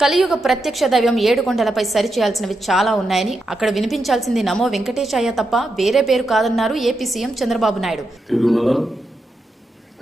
కలియుగ ప్రత్యక్ష దైవం ఏడుకొండలపై సరిచేయాల్సినవి చాలా ఉన్నాయని అక్కడ వినిపించాల్సింది నమో వెంకటేశాయ తప్ప వేరే పేరు కాదన్నారు ఏపీ సీఎం చంద్రబాబు నాయుడు. తిరుమల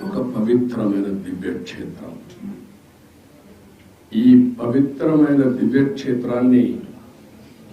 ఒక పవిత్రమైన దివ్యక్షేత్రం. ఈ పవిత్రమైన దివ్యక్షేత్రాన్ని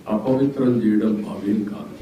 అపవిత్రం చేయడం భావ్యం కాదు.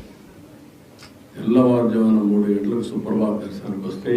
తెల్లవారుజామున మూడు గంటలకు సుప్రభాత దర్శనానికి వస్తే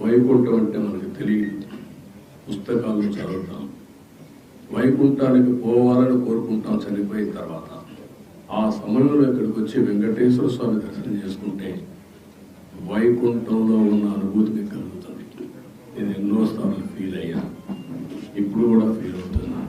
వైకుంఠం అంటే మనకు తెలియదు. పుస్తకాలను చదువుతాం. వైకుంఠానికి పోవాలని కోరుకుంటాం చనిపోయిన తర్వాత. ఆ సమయంలో ఇక్కడికి వచ్చి వెంకటేశ్వర స్వామి దర్శనం చేసుకుంటే వైకుంఠంలో ఉన్న అనుభూతి మీకు కలుగుతుంది. నేను ఎన్నోసార్లు ఫీల్ అయ్యా ఇప్పుడు కూడా ఫీల్ అవుతున్నా.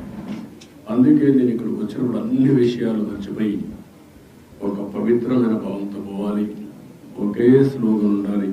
అందుకే నేను ఇక్కడికి వచ్చినప్పుడు అన్ని విషయాలు మర్చిపోయి ఒక పవిత్రమైన భావంతో పోవాలి. ఒకే స్లోగన్ ఉండాలి.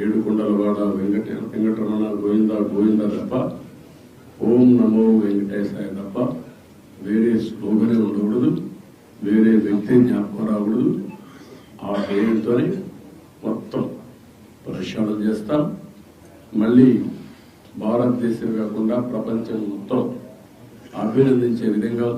ఏడుకొండలవాడ వెంకట వెంకటరమణ గోవింద గోవింద తప్ప ఓం నమో వెంకటేశాయ తప్ప వేరే స్లోగనే ఉండకూడదు వేరే వ్యక్తి జ్ఞాపకం రాకూడదు. ఆ పేరుతోనే మొత్తం ప్రక్షాళన చేస్తాం. మళ్ళీ భారతదేశం కాకుండా ప్రపంచం మొత్తం అభినందించే విధంగా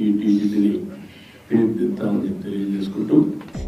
ఈ టీజీని తీర్చిదిద్దామని చెప్పి తెలియజేసుకుంటూ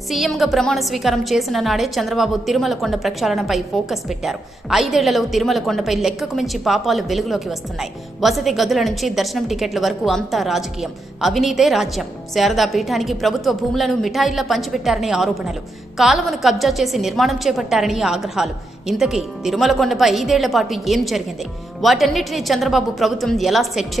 సీఎంగా ప్రమాణ స్వీకారం చేసిన నాడే చంద్రబాబు తిరుమల కొండ ప్రక్షాళనపై ఫోకస్ పెట్టారు. ఐదేళ్ళలో తిరుమల కొండపై లెక్కకు మించి పాపాలు వెలుగులోకి వస్తున్నాయి. వసతి గదుల నుంచి దర్శనం టికెట్ల వరకు అంతా రాజకీయం. అవినీతే రాజ్యం. శారదా పీఠానికి ప్రభుత్వ భూములను మిఠాయిల్లా పంచిపెట్టారనే ఆరోపణలు. కాలువను కబ్జా చేసి నిర్మాణం చేపట్టారని ఆగ్రహాలు. ఇంతకీ తిరుమల కొండపై ఐదేళ్ళ పాటు ఏం జరిగింది? వాటన్నిటినీ చంద్రబాబు ప్రభుత్వం ఎలా సెట్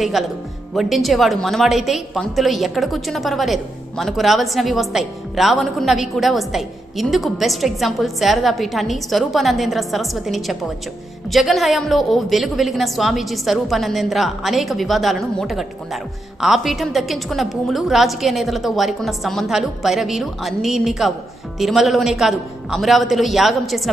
చేయగలదు? వడ్డించేవాడు మనవాడైతే పంక్తిలో ఎక్కడ కూర్చున్నా పర్వాలేదు. మనకు రావాల్సినవి వస్తాయి. రావనుకున్నవి కూడా వస్తాయి. ఇందుకు బెస్ట్ ఎగ్జాంపుల్ శారదా పీఠాన్ని స్వరూపానందేంద్ర సరస్వతిని చెప్పవచ్చు. జగన్ హయాంలో ఓ వెలుగు వెలిగిన స్వామీజీ స్వరూపానందేంద్ర అనేక వివాదాలను మూటగట్టుకున్నారు. ఆ పీఠం దక్కించుకున్న భూములు రాజకీయ నేతలతో వారికున్న సంబంధాలు పైరవీలు అన్నీ ఇన్ని కావు. తిరుమలలోనే కాదు అమరావతిలో యాగం చేసిన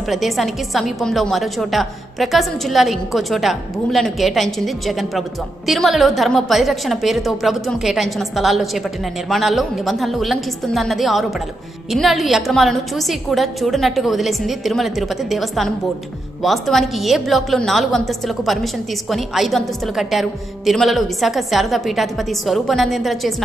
ప్రదేశానికి సమీపంలో మరో చోట ప్రకాశం జిల్లాలో ఇంకో చోట భూములను కేటాయించింది జగన్ ప్రభుత్వం. తిరుమలలో ధర్మ పరిరక్షణ పేరుతో ప్రభుత్వం కేటాయించిన స్థలాల్లో చేపట్టిన నిర్మాణాల్లో నిబంధనలు ఉల్లంఘిస్తుందన్నది ఆరోపణలు. ఇన్నాళ్ళు ఈ అక్రమాలను చూసి కూడా చూడనట్టుగా వదిలేసింది తిరుమల తిరుపతి దేవస్థానం బోర్డు. వాస్తవానికి ఏ బ్లాక్లో నాలుగు అంతస్తులకు పర్మిషన్ తీసుకొని ఐదు అంతస్తులు కట్టారు? తిరుమలలో విశాఖ శారదా పీఠాధిపతి స్వరూపానందేంద్ర చేసిన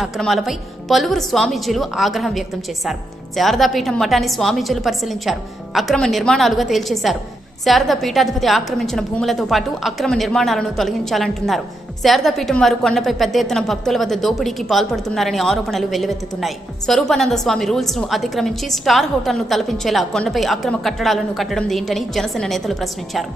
అక్రమాలపై పలువురు స్వామీజీలు ఆగ్రహం వ్యక్తం చేశారు. శారదాపీఠం మఠాన్ని స్వామీజీలు పరిశీలించారు. అక్రమ నిర్మాణాలుగా తేల్చేశారు. శారదా పీఠాధిపతి ఆక్రమించిన భూములతో పాటు అక్రమ నిర్మాణాలను తొలగించాలంటున్నారు. శారదాపీఠం వారు కొండపై పెద్ద ఎత్తున భక్తుల వద్ద దోపిడీకి పాల్పడుతున్నారని ఆరోపణలు వెల్లువెత్తుతున్నాయి. స్వరూపానంద స్వామి రూల్స్ను అతిక్రమించి స్టార్ హోటల్ను తలపించేలా కొండపై అక్రమ కట్టడాలను కట్టడం ఏంటని జనసేన నేతలు ప్రశ్నించారు.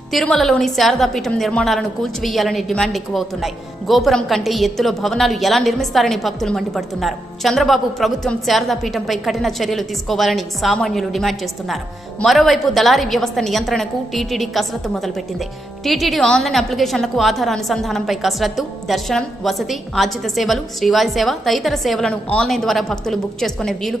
తిరుమలలోని శారదాపీఠం నిర్మాణాలను కూల్చివేయాలని డిమాండ్ ఎక్కువవుతున్నాయి. గోపురం కంటే ఎత్తులో భవనాలు ఎలా నిర్మిస్తారని భక్తులు మండిపడుతున్నారు. చంద్రబాబు ప్రభుత్వం శారదాపీఠంపై కఠిన చర్యలు తీసుకోవాలని సామాన్యులు డిమాండ్ చేస్తున్నారు. మరోవైపు దళారీ వ్యవస్థ నియంత్రణకు టీటీడీ కసరత్తు మొదలుపెట్టింది. టీటీడీ ఆన్లైన్ అప్లికేషన్లకు ఆధార అనుసంధానంపై కసరత్తు దర్శనం వసతి ఆర్జిత సేవలు శ్రీవారి సేవ తదితర సేవలను ఆన్లైన్ ద్వారా భక్తులు బుక్ చేసుకునే వీలు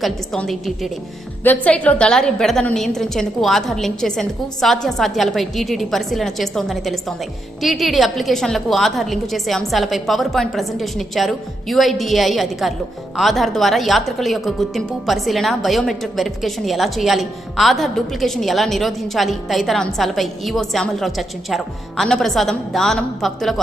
కల్పిస్తోంది టీటీడీ. వెబ్సైట్లో దళారీ బెడదను నియంత్రించేందుకు ఆధార్ లింక్ చేసేందుకు సాధ్యాసాధ్యాలపై టీటీడీ పరిశీలన చేస్తోందని తెలుస్తోంది. టీటీడీ అప్లికేషన్లకు ఆధార్ లింక్ చేసే అంశాలపై పవర్ పాయింట్ ప్రజెంటేషన్ ఇచ్చారు యుఐడిఏఐ అధికారులు. ఆధార్ ద్వారా యాత్రికుల యొక్క గుర్తింపు పరిశీలన బయోమెట్రిక్ వెరిఫికేషన్ ఎలా చేయాలి ఆధార్ డూప్లికేషన్ ఎలా నిరోధించాలి తదితర అంశాలపై ఈవో శ్యామలరావు చర్చించారు. అన్నప్రసాదం దానం భక్తులకు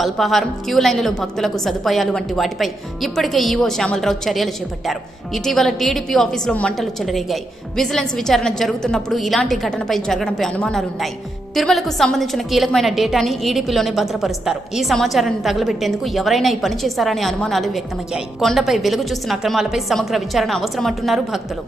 అల్పాహారం క్యూ లైన్లలో భక్తులకు సదుపాయాలు వంటి వాటిపై ఇప్పటికే ఈవో శ్యామలరావు చర్యలు చేపట్టారు. ఇటీవల టీడీపీ ఆఫీసులో మంటలు చెలరేగాయి. విజిలెన్స్ విచారణ జరుగుతున్నప్పుడు ఇలాంటి ఘటనపై జరగడంపై అనుమానాలున్నాయి. తిరుమలకు సంబంధించిన కీలకమైన డేటాని ఈడీపీలోనే భద్రపరుస్తారు. ఈ సమాచారాన్ని తగలబెట్టేందుకు ఎవరైనా ఈ పని చేశారనే అనుమానాలు వ్యక్తమయ్యాయి. కొండపై వెలుగు చూస్తున్న అక్రమాలపై సమగ్ర విచారణ అవసరమంటున్నారు భక్తులు.